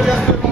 yo ya estoy...